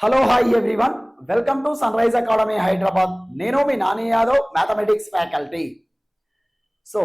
Hello hi everyone welcome to Sunrise Academy Hyderabad నేను మీ Nani Yadav mathematics faculty so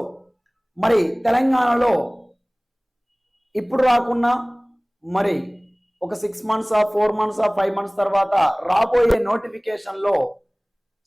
మరి తెలంగాణలో ఇప్పుడు రాకున్నా మరి ఒక six months four months five months తర్వాత రాబోయే నోటిఫికేషన్లో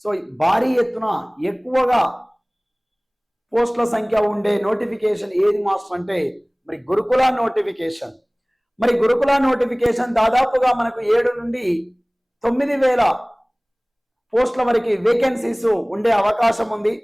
సో భారీ ఎత్తున ఎక్కువగా పోస్టుల సంఖ్య ఉండే నోటిఫికేషన్ ఏది మాస్టర్ అంటే మరి గురుకుల నోటిఫికేషన్ మరి గురుకుల నోటిఫికేషన్ దాదాపుగా మనకు ఏడు నుండి తొమ్మిది వేల పోస్టుల వరకు వేకెన్సీస్ ఉండే అవకాశం ఉంది.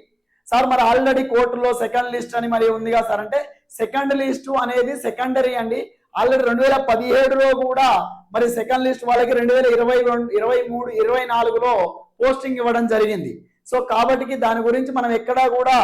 సార్ మరి ఆల్రెడీ కోర్టులో సెకండ్ లిస్ట్ అని మరి ఉందిగా సార్. అంటే సెకండ్ లిస్టు అనేది సెకండరీ అండి. ఆల్రెడీ రెండు వేల పదిహేడులో కూడా మరి సెకండ్ లిస్ట్ వాళ్ళకి రెండు వేల ఇరవై రెండు ఇరవై మూడు ఇరవై నాలుగులో పోస్టింగ్ ఇవ్వడం జరిగింది. సో కాబట్టి దాని గురించి మనం ఎక్కడా కూడా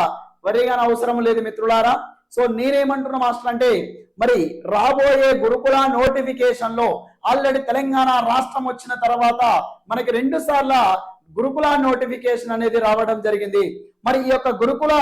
వరిగాన అవసరం లేదు మిత్రులారా. సో నేనేమంటున్నా మాస్టర్ అంటే మరి రాబోయే గురుకుల నోటిఫికేషన్లో ఆల్రెడీ తెలంగాణ రాష్ట్రం వచ్చిన తర్వాత మనకి రెండు సార్ల గురుకుల నోటిఫికేషన్ అనేది రావడం జరిగింది. మరి ఈ యొక్క గురుకుల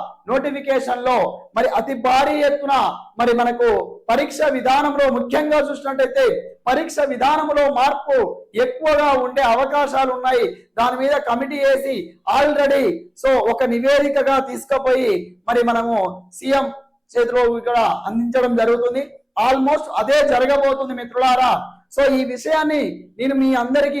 నోటిఫికేషన్లో మరి అతి భారీ ఎత్తున మరి మనకు పరీక్ష విధానంలో ముఖ్యంగా చూసినట్టయితే పరీక్ష విధానంలో మార్పు ఎక్కువగా ఉండే అవకాశాలు ఉన్నాయి. దాని మీద కమిటీ వేసి ఆల్రెడీ సో ఒక నివేదికగా తీసుకుపోయి మరి మనము సీఎం చేతిలో ఇక్కడ అందించడం జరుగుతుంది. ఆల్మోస్ట్ అదే జరగబోతుంది మిత్రులారా. సో ఈ విషయాన్ని నేను మీ అందరికీ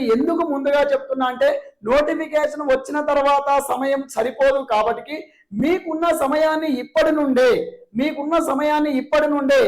ఎందుకు ముందుగా చెప్తున్నా అంటే నోటిఫికేషన్ వచ్చిన తర్వాత సమయం సరిపోదు కాబట్టి మీకున్న సమయాన్ని ఇప్పటి నుండే మీకున్న సమయాన్ని ఇప్పటి నుండే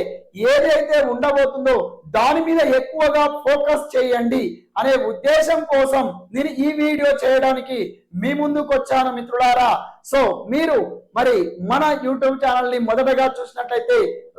ఏదైతే ఉండబోతుందో దాని మీద ఎక్కువగా ఫోకస్ చేయండి అనే ఉద్దేశం కోసం నేను ఈ వీడియో చేయడానికి మీ ముందుకు వచ్చాను మిత్రులారా. సో మీరు మరి మన యూట్యూబ్ ఛానల్ని మొదటగా చూసినట్లయితే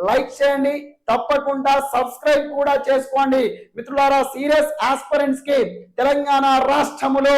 లైక్ చేయండి తప్పకుండా సబ్స్క్రైబ్ కూడా చేసుకోండి. మిత్రులారా సీరియస్ ఆస్పరెంట్స్కి తెలంగాణ రాష్ట్రములో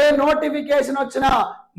ఏ నోటిఫికేషన్ వచ్చినా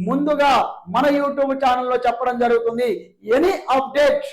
ముందుగా మన యూట్యూబ్ ఛానల్లో చెప్పడం జరుగుతుంది. ఎనీ అప్డేట్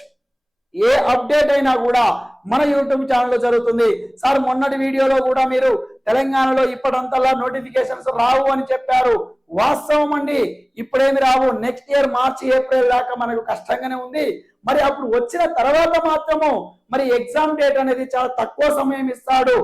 ఏ అప్డేట్ అయినా కూడా మన యూట్యూబ్ ఛానల్లో జరుగుతుంది. సార్ మొన్నటి వీడియోలో కూడా మీరు తెలంగాణలో ఇప్పటింతలా నోటిఫికేషన్స్ రావు అని చెప్పారు. వాస్తవం అండి. ఇప్పుడేమి రావు? నెక్స్ట్ ఇయర్ మార్చి ఏప్రిల్ దాకా మనకు కష్టంగానే ఉంది. మరి అప్పుడు వచ్చిన తర్వాత మాత్రము మరి ఎగ్జామ్ డేట్ అనేది చాలా తక్కువ సమయం ఇస్తాడు.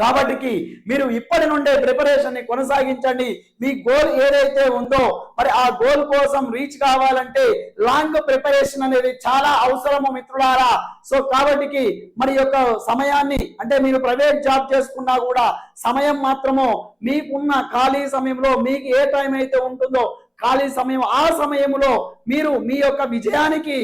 కాబట్టి మీరు ఇప్పటి నుండే ప్రిపరేషన్ని కొనసాగించండి. మీ గోల్ ఏదైతే ఉందో మరి ఆ గోల్ కోసం రీచ్ కావాలంటే లాంగ్ ప్రిపరేషన్ అనేది చాలా అవసరము మిత్రులారా. సో కాబట్టి మరి యొక్క సమయాన్ని అంటే మీరు ప్రైవేట్ జాబ్ చేసుకున్నా కూడా సమయం మాత్రము మీకున్న ఖాళీ సమయంలో మీకు ఏ టైం అయితే ఉంటుందో ఖాళీ సమయం ఆ సమయంలో మీరు మీ యొక్క విజయానికి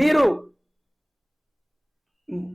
మీరు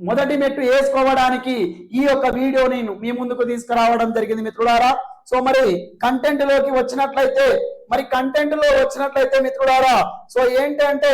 మొదటి మెట్టు వేసుకోవడానికి ఈ యొక్క వీడియో నేను మీ ముందుకు తీసుకురావడం జరిగింది మిత్రులారా. సో మరి కంటెంట్లోకి వచ్చినట్లయితే మరి కంటెంట్లో వచ్చినట్లయితే మిత్రులారా సో ఏంటంటే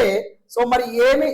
సో మరి ఏమి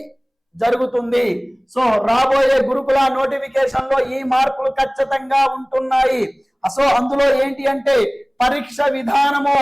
జరుగుతుంది? సో రాబోయే గురుకుల నోటిఫికేషన్లో ఈ మార్పులు ఖచ్చితంగా ఉంటున్నాయి. సో అందులో ఏంటి అంటే పరీక్ష విధానము.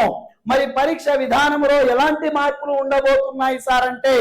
మరి పరీక్ష విధానములో ఎలాంటి మార్పులు ఉండబోతున్నాయి సార్ అంటే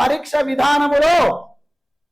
పరీక్ష విధానములో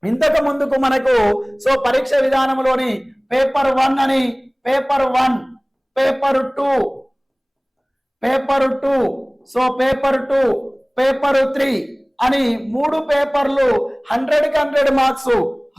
ఇంతకు ముందుకు మనకు సో పరీక్ష విధానంలోని పేపర్ వన్ అని paper one paper two paper two so paper two paper three అని మూడు పేపర్లు హండ్రెడ్కి హండ్రెడ్ మార్క్స్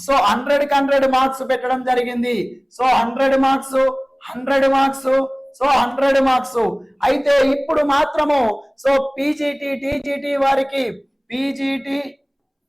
సో హండ్రెడ్కి హండ్రెడ్ మార్క్స్ పెట్టడం జరిగింది. So hundred marks hundred marks so hundred marks. అయితే ఇప్పుడు మాత్రము సో పీజీటీ టీజీటీ వారికి పీజీటీ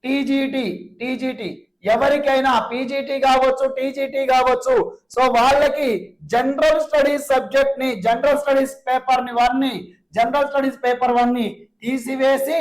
టీజీటీ టీజీటీ. ఎవరికైనా పీజీటీ కావచ్చు టీజీటీ కావచ్చు. సో వాళ్ళకి జనరల్ స్టడీస్ సబ్జెక్ట్ని జనరల్ స్టడీస్ పేపర్ని వన్ని జనరల్ స్టడీస్ పేపర్ వన్ని తీసివేసి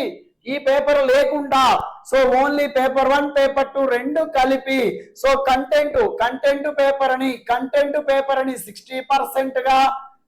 ఈ పేపర్ లేకుండా so only paper one paper two రెండు కలిపి సో కంటెంట్ కంటెంట్ పేపర్ అని కంటెంట్ పేపర్ అని సిక్స్టీ పర్సెంట్గా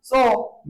సో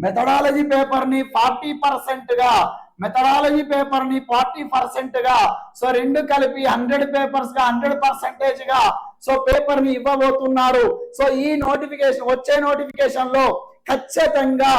మెథడాలజీ పేపర్ని ఫార్టీ పర్సెంట్గా మెథడాలజీ పేపర్ని ఫార్టీ పర్సెంట్గా సో రెండు కలిపి హండ్రెడ్ పేపర్స్గా హండ్రెడ్ పర్సెంటేజ్గా సో పేపర్ని ఇవ్వబోతున్నారు సో ఈ నోటిఫికేషన్ వచ్చే నోటిఫికేషన్లో ఖచ్చితంగా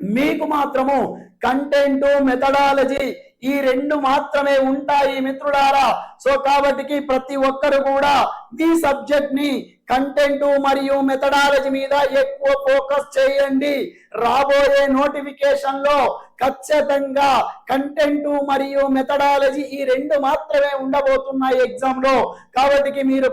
మీకు మాత్రము కంటెంట్ మెథడాలజీ ఈ రెండు మాత్రమే ఉంటాయి మిత్రులారా. సో కాబట్టి ప్రతి ఒక్కరు కూడా మీ సబ్జెక్ట్ని కంటెంట్ మరియు మెథడాలజీ మీద ఎక్కువ ఫోకస్ చేయండి. రాబోయే నోటిఫికేషన్లో ఖచ్చితంగా కంటెంట్ మరియు మెథడాలజీ ఈ రెండు మాత్రమే ఉండబోతున్నాయి ఎగ్జామ్లో. కాబట్టి మీరు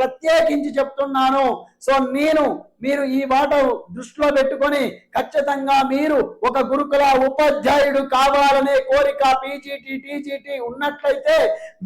ప్రత్యేకించి చెప్తున్నాను. సో నేను మీరు ఈ మాట దృష్టిలో పెట్టుకొని ఖచ్చితంగా మీరు ఒక గురుకుల ఉపాధ్యాయుడు కావాలనే కోరిక పీజీటీ టీజీటీ ఉన్నట్లయితే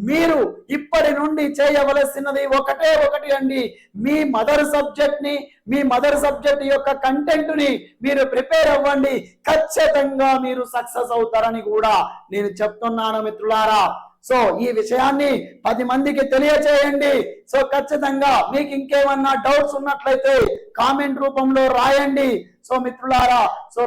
మీరు ఇప్పటి నుండి చేయవలసినది ఒకటే ఒకటి అండి. మీ మదర్ సబ్జెక్ట్ని మీ మదర్ సబ్జెక్ట్ యొక్క కంటెంట్ని మీరు ప్రిపేర్ అవ్వండి. ఖచ్చితంగా మీరు సక్సెస్ అవుతారని కూడా నేను చెప్తున్నాను మిత్రులారా. సో ఈ విషయాన్ని పది మందికి తెలియచేయండి. సో ఖచ్చితంగా మీకు ఇంకేమన్నా డౌట్స్ ఉన్నట్లయితే కామెంట్ రూపంలో రాయండి. సో మిత్రులారా సో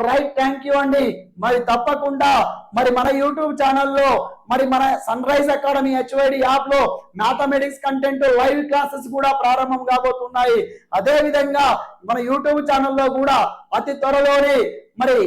రైట్ థ్యాంక్ యూ అండి. మరి తప్పకుండా మరి మన యూట్యూబ్ ఛానల్లో మరి మన సన్ రైజ్ అకాడమీ హెచ్వైడి యాప్లో మ్యాథమెటిక్స్ కంటెంట్ లైవ్ క్లాసెస్ కూడా ప్రారంభం కాబోతున్నాయి. అదే విధంగా మన యూట్యూబ్ ఛానల్లో కూడా అతి త్వరలోనే మరి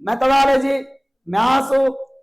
మెథడాలజీ మ్యాథ్స్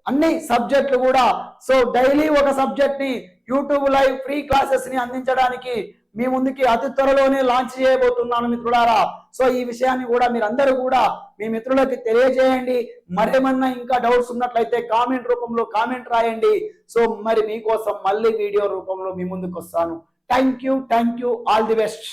అన్ని సబ్జెక్టులు కూడా. సో డైలీ ఒక సబ్జెక్ట్ని యూట్యూబ్ లైవ్ ఫ్రీ క్లాసెస్ని అందించడానికి మీ ముందుకి అతి త్వరలోనే లాంచ్ చేయబోతున్నాను మిత్రులారా. సో ఈ విషయాన్ని కూడా మీరందరూ కూడా మీ మిత్రులకి తెలియజేయండి. మరేమన్నా ఇంకా డౌట్స్ ఉన్నట్లయితే కామెంట్ రూపంలో కామెంట్ రాయండి. సో మరి మీకోసం మళ్ళీ వీడియో రూపంలో మీ ముందుకు వస్తాను thank you thank you all the best